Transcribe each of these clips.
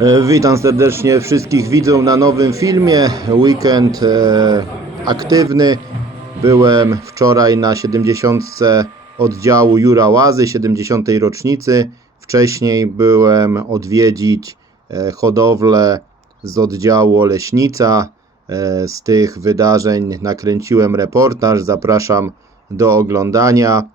E, Witam serdecznie wszystkich widzów na nowym filmie. Weekend e, aktywny. Byłem wczoraj na 70 oddziału Jura Łazy, 70. rocznicy. Wcześniej byłem odwiedzić e, hodowlę z oddziału Oleśnica. Z tych wydarzeń nakręciłem reportaż. Zapraszam do oglądania.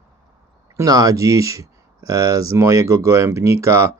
No dziś z mojego gołębnika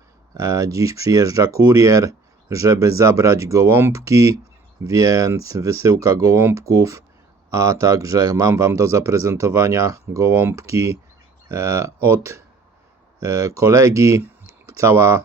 dziś przyjeżdża kurier, żeby zabrać gołąbki, więc wysyłka gołąbków, a także mam Wam do zaprezentowania gołąbki e, od e, kolegi. Cała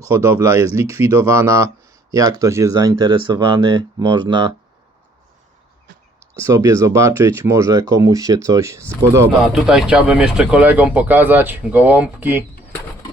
hodowla jest likwidowana. Jak ktoś jest zainteresowany, można sobie zobaczyć, może komuś się coś spodoba. A tutaj chciałbym jeszcze kolegom pokazać gołąbki,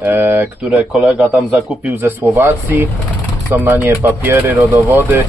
e, które kolega tam zakupił ze Słowacji. Są na nie papiery, rodowody,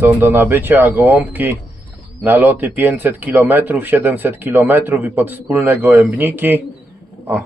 są do nabycia, a gołąbki na loty 500 km, 700 km i pod wspólne gołębniki. O.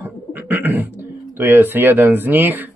tu jest jeden z nich,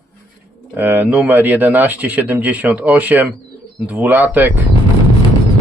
e, numer 1178, dwulatek.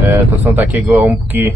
E, to są takie gołąbki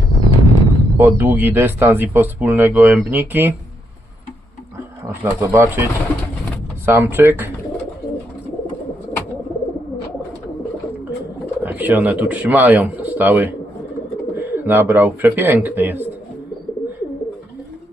pod długi dystans i pod wspólne gołębniki. Można zobaczyć. Samczyk. Jak się one tu trzymają. Stały. Nabrał. Przepiękny jest.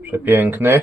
Przepiękny.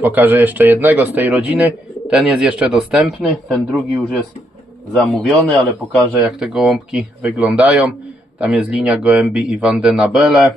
Pokażę jeszcze jednego z tej rodziny. Ten jest jeszcze dostępny. Ten drugi już jest zamówiony, ale pokażę jak te gołąbki wyglądają. Tam jest linia gołębi i Vandenabele.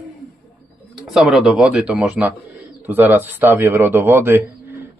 Są rodowody, to można tu zaraz wstawię w rodowody,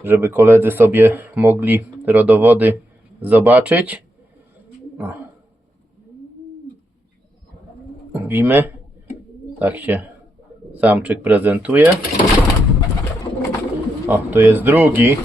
żeby koledzy sobie mogli rodowody zobaczyć. O. Widzimy. Tak się samczyk prezentuje. O, tu jest drugi.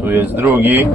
Tu jest drugi.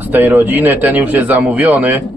Z tej rodziny ten już jest zamówiony.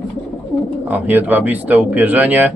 O, jedwabiste upierzenie.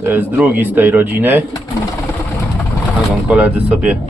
To jest drugi z tej rodziny. Mogą koledzy sobie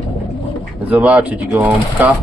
zobaczyć gołąbka.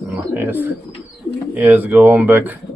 No, jest, jest gołąbek.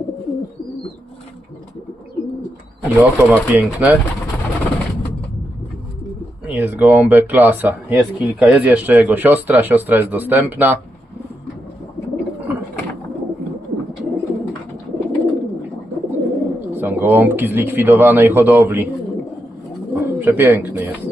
Oko ma piękne. Jest gołąbek klasa. Jest kilka, jest jeszcze jego siostra. Siostra jest dostępna. Są gołąbki z likwidowanej hodowli. Przepiękny jest.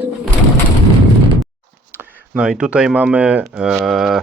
No i tutaj mamy e,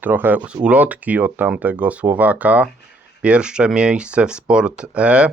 trochę ulotki od tamtego Słowaka. Pierwsze miejsce w Sport E.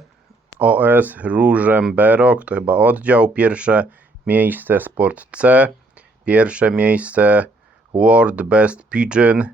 OS Różemberok, to chyba oddział. Pierwsze miejsce Sport C. Pierwsze miejsce World Best Pigeon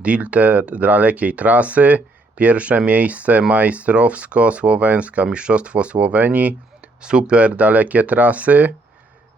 Dilte dalekiej trasy. Pierwsze miejsce majstrowsko-słoweńska Mistrzostwo Słowenii. Super dalekie trasy.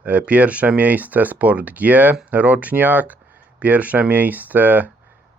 E, Pierwsze miejsce Sport G roczniak. Pierwsze miejsce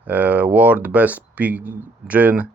e, World Best Pigeon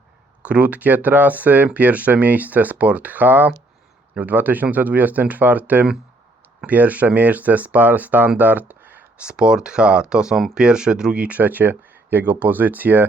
krótkie trasy. Pierwsze miejsce Sport H w 2024. Pierwsze miejsce Spar Standard Sport H. To są pierwszy, drugi, trzecie jego pozycje.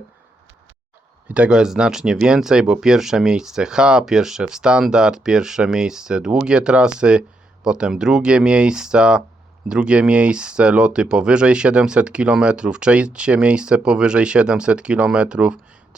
I tego jest znacznie więcej, bo pierwsze miejsce H, pierwsze w standard, pierwsze miejsce długie trasy, potem drugie miejsca, drugie miejsce loty powyżej 700 km, trzecie miejsce powyżej 700 km,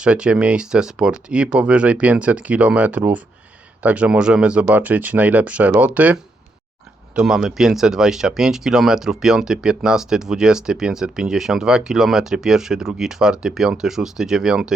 trzecie miejsce Sport I powyżej 500 km. Także możemy zobaczyć najlepsze loty. Tu mamy 525 km, 5, 15, 20, 552 km, 1, 2, 4, 5, 6, 9,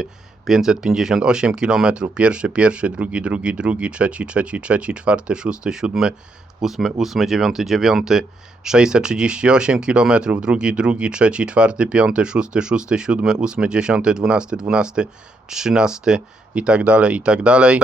558 km, 1, 1, 2, 2, 2, 3, 3, 3, 4, 6, 7, 8, 8, 9, 9, 638 km, 2, 2, 3, 4, 5, 6, 6, 7, 8, 10, 12, 12, 13 i tak dalej, i tak dalej.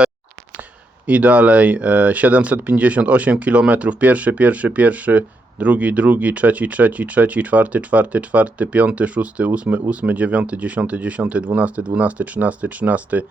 I dalej e, 758 km, pierwszy, pierwszy, pierwszy, drugi, drugi, trzeci, trzeci, trzeci, czwarty, czwarty, czwarty, piąty, szósty, ósmy, ósmy, dziewiąty, dziesiąty, dziesiąty, dwunasty, dwunasty, trzynasty, trzynasty,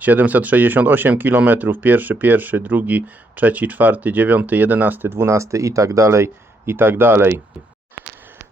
768 km, pierwszy, pierwszy, drugi, trzeci, czwarty, dziewiąty, jedenasty, dwunasty i tak dalej, i tak dalej.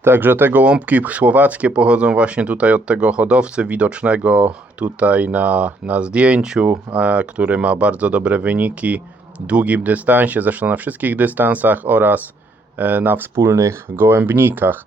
Także te gołąbki słowackie pochodzą właśnie tutaj od tego hodowcy widocznego tutaj na, na zdjęciu, który ma bardzo dobre wyniki w długim dystansie, zresztą na wszystkich dystansach oraz na wspólnych gołębnikach.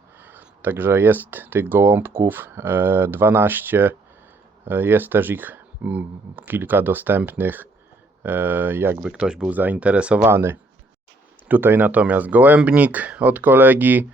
Także jest tych gołąbków e, 12. E, Jest też ich kilka dostępnych, e, jakby ktoś był zainteresowany. Tutaj natomiast gołębnik od kolegi,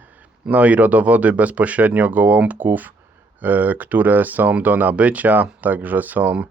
no i rodowody bezpośrednio gołąbków, e, które są do nabycia. Także są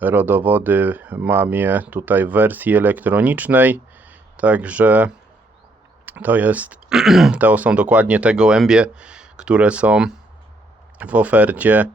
rodowody, mam je tutaj w wersji elektronicznej. Także to jest, to są dokładnie te gołębie, które są w ofercie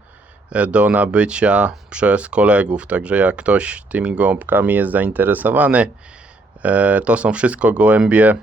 e, do nabycia przez kolegów. Także jak ktoś tymi gołąbkami jest zainteresowany, e, to są wszystko gołębie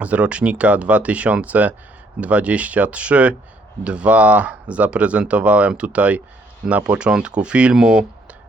z rocznika 2023. Dwa zaprezentowałem tutaj na początku filmu.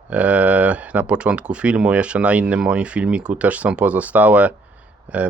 E, Na początku filmu, jeszcze na innym moim filmiku też są pozostałe,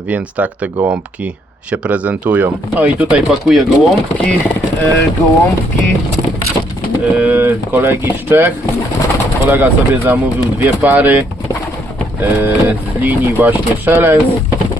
więc tak te gołąbki się prezentują. No i tutaj pakuję gołąbki. e, Gołąbki e, kolegi z Czech. Kolega sobie zamówił dwie pary e, z linii właśnie szelens.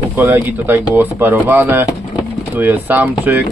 U kolegi to tak było sparowane. Tu jest samczyk.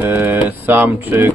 e, Samczyk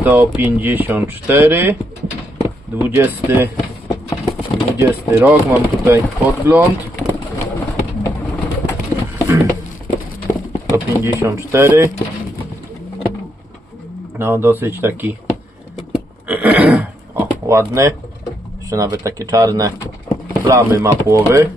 154. 20, 20 rok. Mam tutaj podgląd. 154. No dosyć taki o, ładny. Jeszcze nawet takie czarne plamy ma płowy.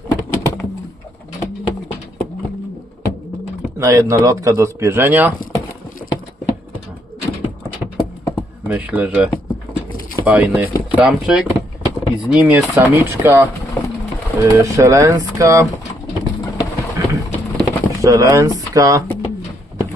Na jednolotka do spierzenia. Myślę, że fajny samczyk. I z nim jest samiczka y, szelęska.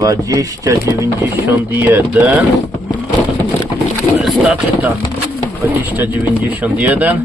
Szelęska 2091. Starczy ta 2091.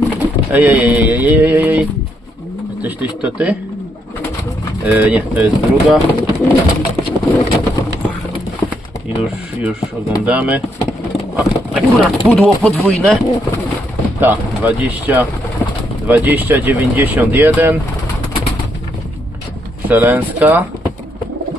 Ej, ej, ej, ej, ej, ej, ej. Jesteś tyś to ty? E, nie, to jest druga. Już, już oglądamy. Akurat pudło podwójne. Tak, 20, 2091. Szelęska.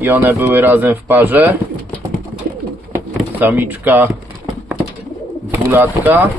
I one były razem w parze. Samiczka dwulatka.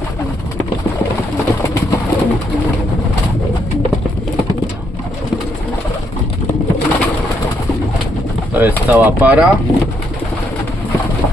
To jest cała para.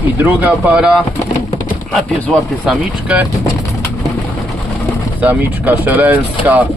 I druga para. Najpierw złapię samiczkę. Samiczka szelęska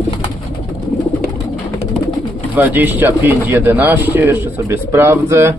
2511. Jeszcze sobie sprawdzę.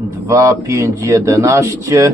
2511.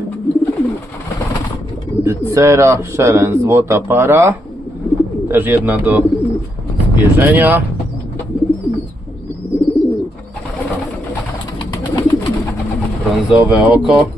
Dycera szelen złota para. Też jedna do zbierzenia. brązowe oko.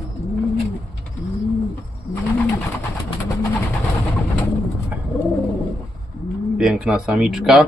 Piękna samiczka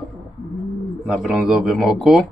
na brązowym oku.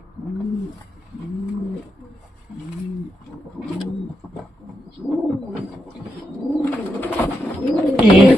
I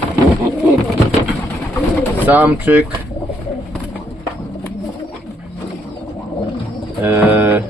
samczyk e,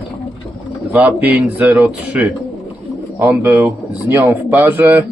2503 on był z nią w parze.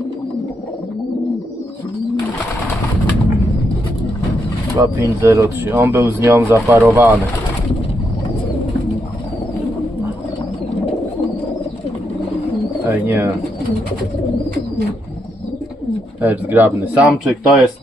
2503. On był z nią zaparowany. Ej, nie. Też zgrabny samczyk. To jest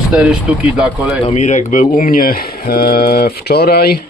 cztery sztuki dla kolei. Mirek był u mnie e, wczoraj.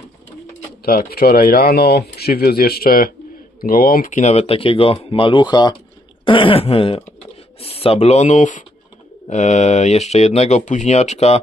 Tak, wczoraj rano. Przywiózł jeszcze gołąbki, nawet takiego malucha z sablonów. E, jeszcze jednego późniaczka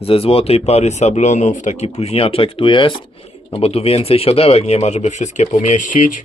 ze złotej pary sablonów. Taki późniaczek tu jest. no bo tu więcej siodełek nie ma, żeby wszystkie pomieścić.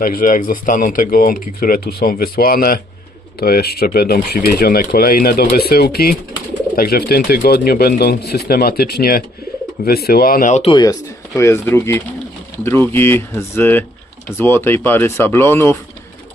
Także jak zostaną te gołąbki, które tu są wysłane, to jeszcze będą przywiezione kolejne do wysyłki. Także w tym tygodniu będą systematycznie wysyłane. O tu jest, tu jest drugi, drugi z złotej pary sablonów.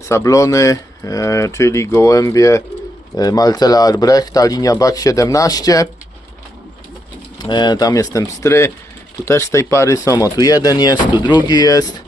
Sablony, e, czyli gołębie e, Malcela Albrechta, linia BAK 17. E, tam jest ten pstry. Tu też z tej pary są. O, tu jeden jest, tu drugi jest.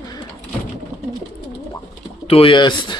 Tu jest.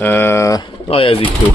E, no jest ich tu.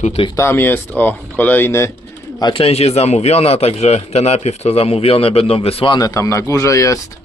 Tu tych tam jest. O, kolejny. A część jest zamówiona, także te najpierw to zamówione będą wysłane. Tam na górze jest.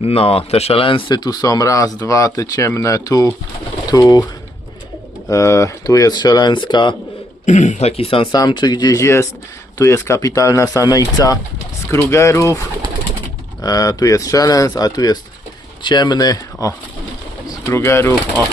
No, te szelensy tu są. Raz, dwa, te ciemne. Tu, tu. E, tu jest szelenska. Taki sam samczyk gdzieś jest. Tu jest kapitalna samejca z Krugerów. E, tu jest szelens, a tu jest ciemny. O, z Krugerów. O,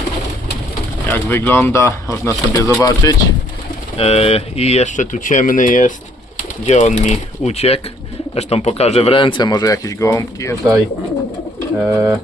jak wygląda, można sobie zobaczyć. E, I jeszcze tu ciemny jest. Gdzie on mi uciekł? Zresztą pokażę w ręce, może jakieś gołąbki. Tutaj e,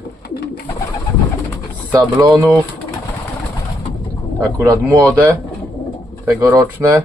z sablonów. Akurat młode, tegoroczne.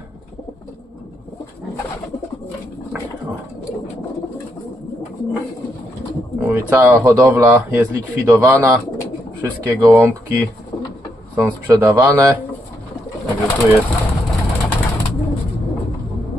Mówi, cała hodowla jest likwidowana. Wszystkie gołąbki są sprzedawane. Także tu jest.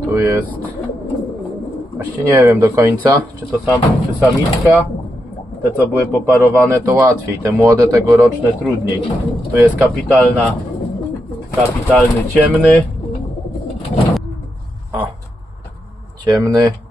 Tu jest. Właściwie nie wiem do końca, czy to sam, czy samiczka. Te co były poparowane to łatwiej, te młode tegoroczne trudniej. Tu jest kapitalna, kapitalny ciemny. O, ciemny.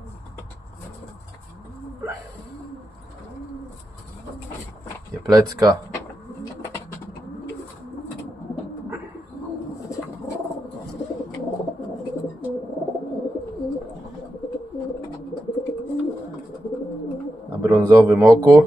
Plecka. Na brązowym oku.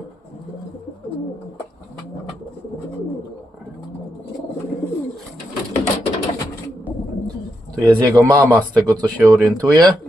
Tu jest jego mama, z tego co się orientuje.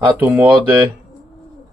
A tu młody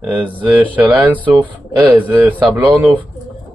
e, z szelensów, e, z sablonów.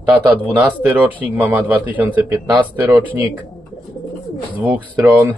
Tata 12 rocznik, mama 2015 rocznik. Z dwóch stron.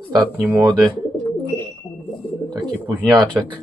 Ostatni młody. Taki późniaczek.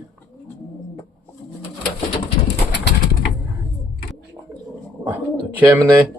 O, tu ciemny.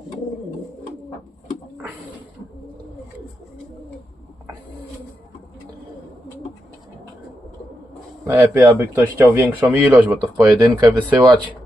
Najlepiej, aby ktoś chciał większą ilość, bo to w pojedynkę wysyłać.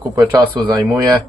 Kupę czasu zajmuje.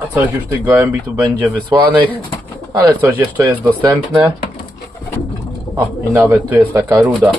A coś już tych gołębi tu będzie wysłanych. Ale coś jeszcze jest dostępne. O, i nawet tu jest taka ruda.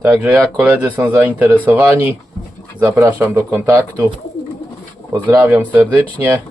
Także jak koledzy są zainteresowani, zapraszam do kontaktu. Pozdrawiam serdecznie.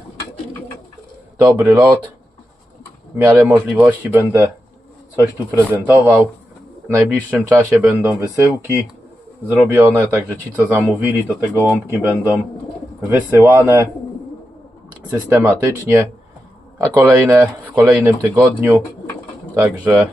Dobry lot. W miarę możliwości będę coś tu prezentował. Najbliższym czasie będą wysyłki zrobione, także ci co zamówili, to te gołąbki będą wysyłane systematycznie, a kolejne w kolejnym tygodniu. Także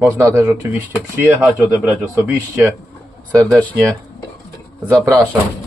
można też oczywiście przyjechać, odebrać osobiście. Serdecznie zapraszam.